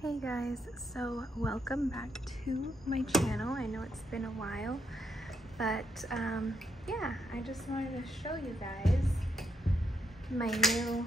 Hey guys, so welcome back to my channel. I know it's been a while, but um, yeah, I just wanted to show you guys my new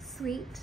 suite.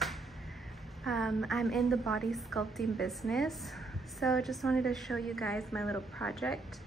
Um, I'm in the body sculpting business, so I just wanted to show you guys my little project.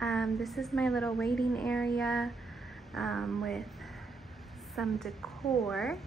Um, this is my little waiting area um, with some decor.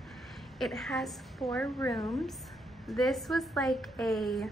It has four rooms this was like a,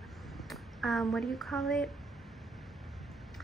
um, what do you call it?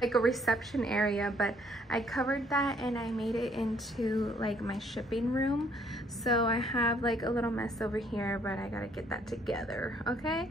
Like a reception area, but I covered that and I made it into like my shipping room. So I have like a little mess over here, but I gotta get that together, okay?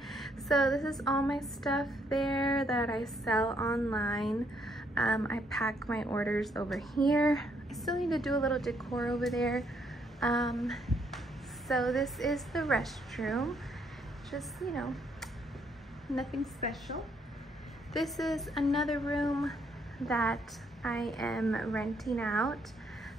So this is all my stuff there that I sell online. Um, I pack my orders over here. I still need to do a little decor over there. Um, so this is the restroom just, you know, nothing special. This is another room that I am renting out.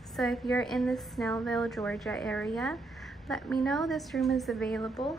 So if you're in the Snellville, Georgia area, let me know this room is available.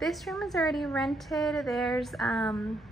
This room is already rented. There's um,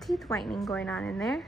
teeth whitening going on in there.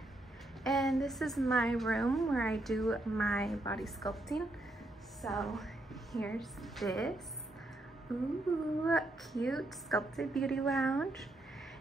And this is my room where I do my body sculpting. So here's this. Ooh, cute sculpted beauty lounge.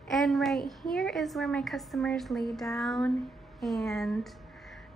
And right here is where my customers lay down and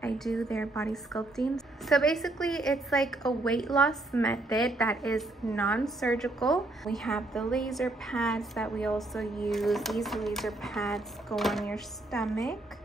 I do their body sculpting. So basically it's like a weight loss method that is non-surgical. We have the laser pads that we also use. These laser pads go on your stomach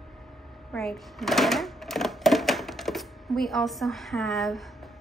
right here. We also have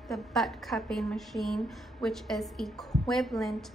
the butt cupping machine, which is equivalent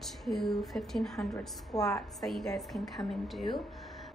to 1500 squats that you guys can come and do.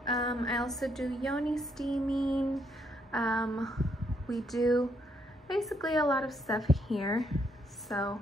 Um, I also do yoni steaming. Um, we do basically a lot of stuff here. So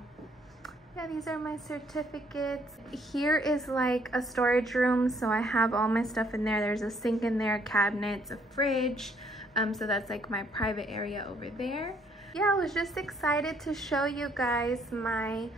yeah, these are my certificates. Here is like a storage room. So I have all my stuff in there. There's a sink in there, cabinets, a fridge. Um, so that's like my private area over there yeah, I was just excited to show you guys my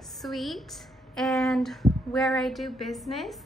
suite and where I do business.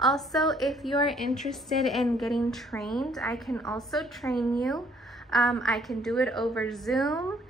Also, if you're interested in getting trained, I can also train you. Um, I can do it over Zoom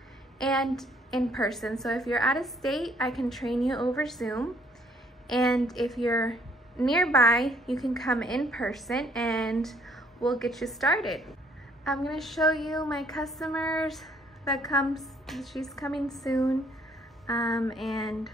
and in person. So if you're out of state, I can train you over Zoom. And if you're nearby, you can come in person and we'll get you started. I'm gonna show you my customers that comes, she's coming soon. Um, and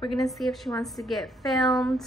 we're gonna see if she wants to get filmed.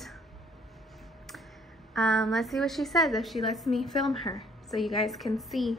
Um, let's see what she says, if she lets me film her, so you guys can see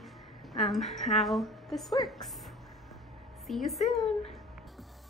um, how this works. See you soon.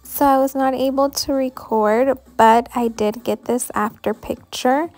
So I was not able to record, but I did get this after picture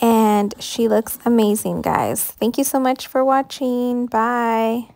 and she looks amazing, guys. Thank you so much for watching. Bye.